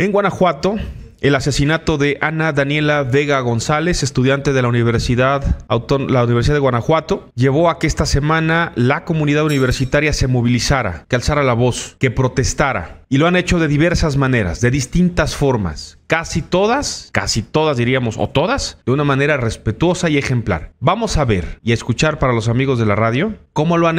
En Guanajuato, el asesinato de Ana Daniela Vega González, estudiante de la Universidad, la Universidad de Guanajuato, llevó a que esta semana la comunidad universitaria se movilizara, que alzara la voz, que protestara. Y lo han hecho de diversas maneras, de distintas formas. Casi todas, casi todas diríamos, o todas, de una manera respetuosa y ejemplar. Vamos a ver y a escuchar para los amigos de la radio cómo lo han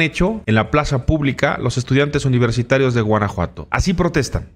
hecho en la plaza pública los estudiantes universitarios de Guanajuato. Así protestan.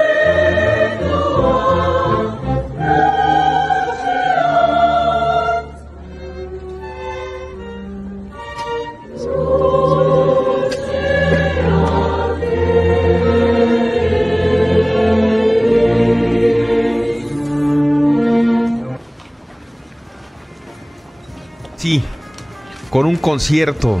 Con un concierto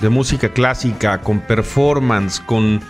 de música clásica, con performance, con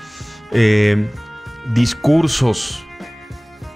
eh, discursos,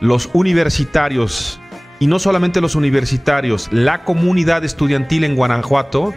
los universitarios, y no solamente los universitarios, la comunidad estudiantil en Guanajuato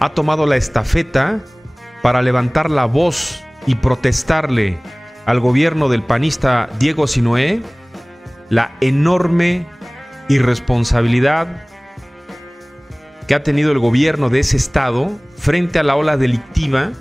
ha tomado la estafeta para levantar la voz y protestarle al gobierno del panista Diego Sinoé la enorme irresponsabilidad ha tenido el gobierno de ese estado frente a la ola delictiva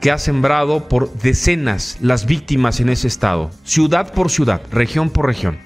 que ha sembrado por decenas las víctimas en ese estado, ciudad por ciudad, región por región.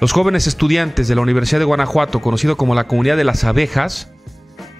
Los jóvenes estudiantes de la Universidad de Guanajuato, conocido como la Comunidad de las Abejas,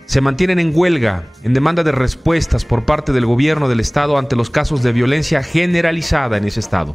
se mantienen en huelga en demanda de respuestas por parte del gobierno del estado ante los casos de violencia generalizada en ese estado.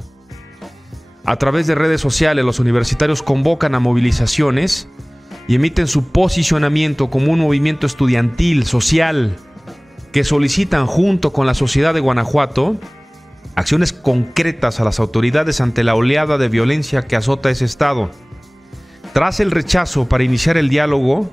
A través de redes sociales los universitarios convocan a movilizaciones y emiten su posicionamiento como un movimiento estudiantil, social, que solicitan junto con la sociedad de Guanajuato acciones concretas a las autoridades ante la oleada de violencia que azota ese estado. Tras el rechazo para iniciar el diálogo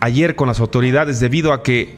ayer con las autoridades debido a que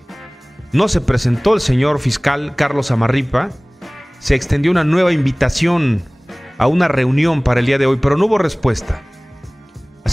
no se presentó el señor fiscal Carlos Amarripa, se extendió una nueva invitación a una reunión para el día de hoy, pero no hubo respuesta.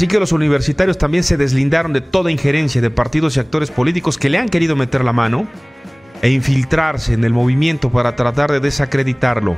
Así que los universitarios también se deslindaron de toda injerencia de partidos y actores políticos que le han querido meter la mano e infiltrarse en el movimiento para tratar de desacreditarlo.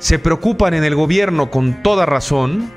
Se preocupan en el gobierno con toda razón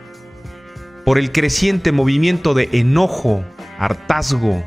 por el creciente movimiento de enojo, hartazgo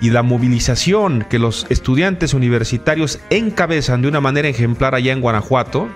y la movilización que los estudiantes universitarios encabezan de una manera ejemplar allá en Guanajuato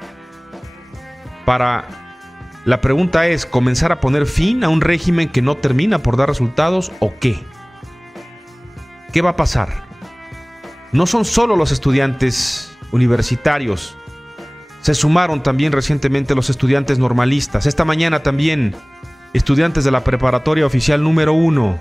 para la pregunta es, ¿comenzar a poner fin a un régimen que no termina por dar resultados o qué? ¿Qué va a pasar? No son solo los estudiantes universitarios. Se sumaron también recientemente los estudiantes normalistas. Esta mañana también estudiantes de la preparatoria oficial número 1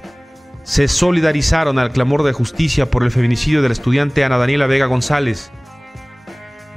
se solidarizaron al clamor de justicia por el feminicidio del estudiante Ana Daniela Vega González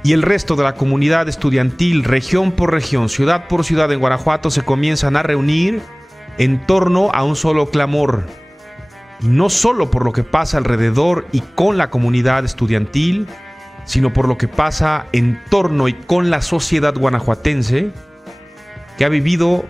y el resto de la comunidad estudiantil, región por región, ciudad por ciudad en Guanajuato, se comienzan a reunir en torno a un solo clamor. Y no solo por lo que pasa alrededor y con la comunidad estudiantil, sino por lo que pasa en torno y con la sociedad guanajuatense, que ha vivido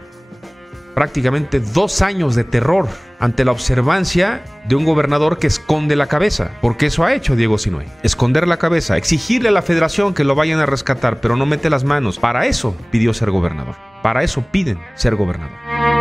prácticamente dos años de terror ante la observancia de un gobernador que esconde la cabeza, porque eso ha hecho Diego Sinue, esconder la cabeza, exigirle a la federación que lo vayan a rescatar, pero no mete las manos. Para eso pidió ser gobernador, para eso piden ser gobernador.